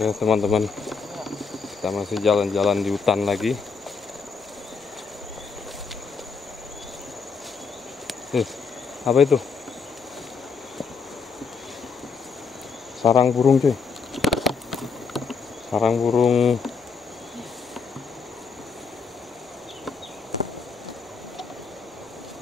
Oke teman-teman. Kita masih jalan-jalan di hutan lagi. Eh, apa itu? Sarang burung cuy. Sarang burung.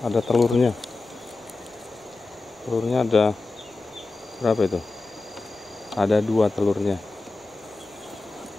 Ada telurnya. Telurnya ada Berapa itu? Ada dua telurnya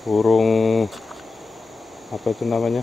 burung apa itu namanya?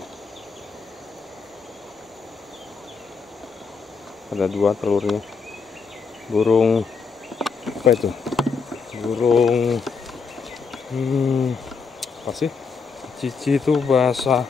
Ada dua telurnya. Burung apa itu? Burung hmm, apa sih? Cici itu bahasa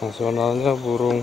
nasionalnya burung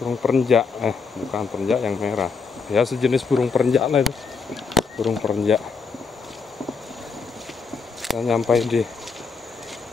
burung perenjak eh bukan perenjak yang merah. Ya sejenis burung perenjak lah itu burung perenjak. Kita nyampe di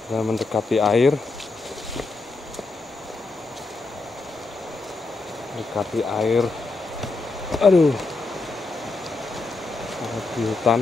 dan mendekati air. Mendekati air. Aduh. Di hutan.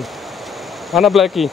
Mana Blacky?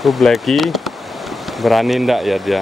Tuh Blacky berani ndak ya dia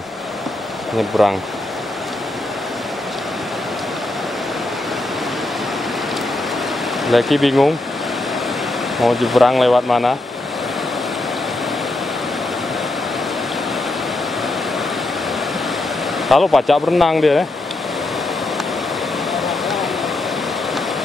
nyebrang Leki bingung mau jebrang lewat mana. Kalau pacak berenang dia.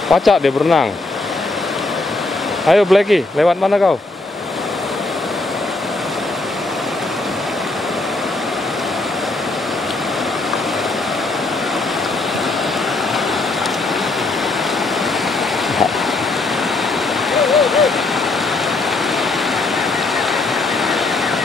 Pacak dia berenang. Ayo Blacky, lewat mana kau?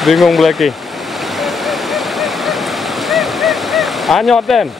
Bingung Blacky. Anyot den.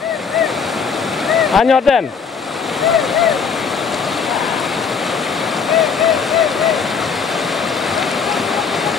Anyot den.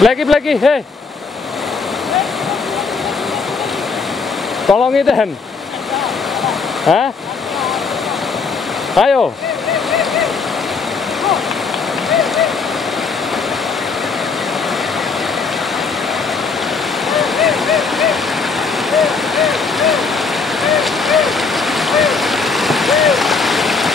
Blacky Blacky, hei. Tolongi den. Hah? Ayo.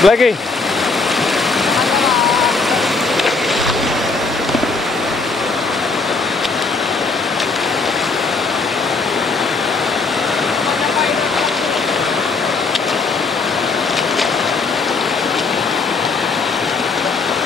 Blacky.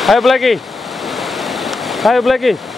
Ayo Blacky. Ayo Blacky.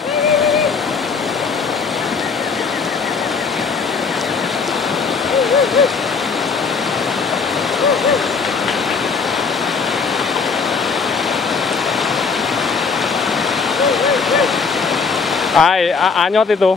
Ay, anyot itu.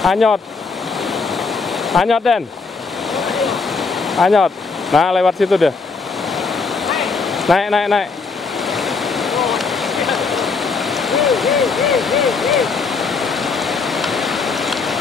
Anyot. Anyot, Den. Anyot. Nah, lewat situ deh. Naik, naik, naik.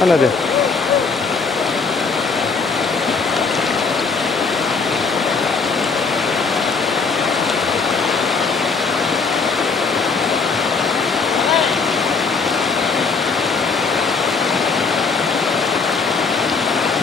Mana dia?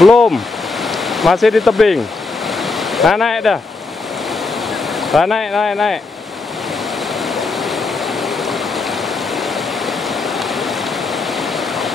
Belum. Masih di tebing. Nah, naik dah. Nah, naik, naik, naik.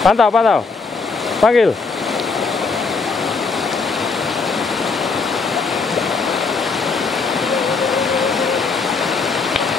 Pantau, pantau. Panggil.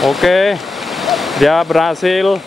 Oke. Dia berhasil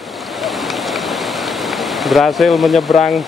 berhasil menyeberang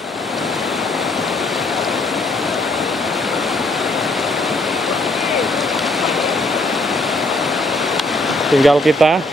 tinggal kita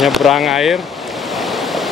nyebrang air.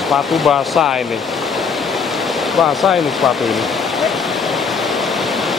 Sepatu basah ini. Basah ini sepatu ini.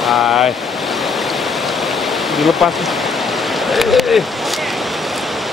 Hai. Dilepas.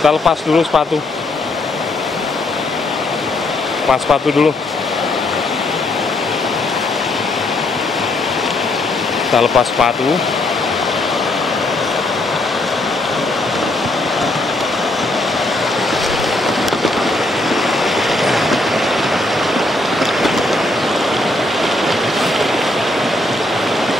Kita lepas dulu sepatu. Pas sepatu dulu. Kita lepas sepatu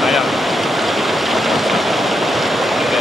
Ayo. Oke.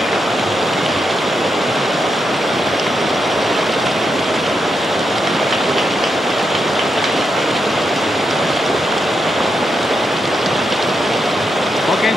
Oke.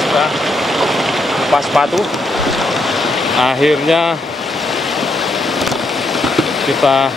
Sudah lepas sepatu. Akhirnya kita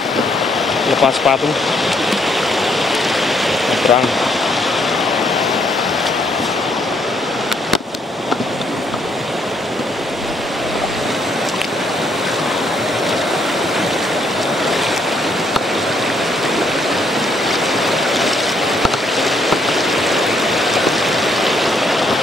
lepas sepatu. Nyebrang.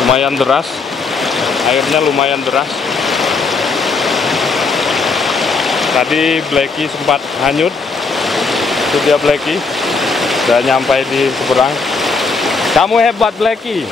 lumayan deras airnya lumayan deras. Tadi Blacky sempat hanyut. Itu dia Blacky. Udah nyampe di seberang. Kamu hebat Blacky.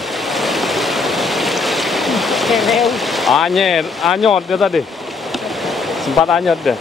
Anyet anyot dia tadi. Sempat anyot deh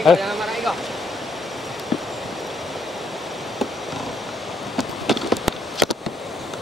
Jangan Eh. jangan marah Iko.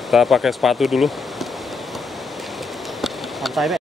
Kita pakai sepatu dulu Santai.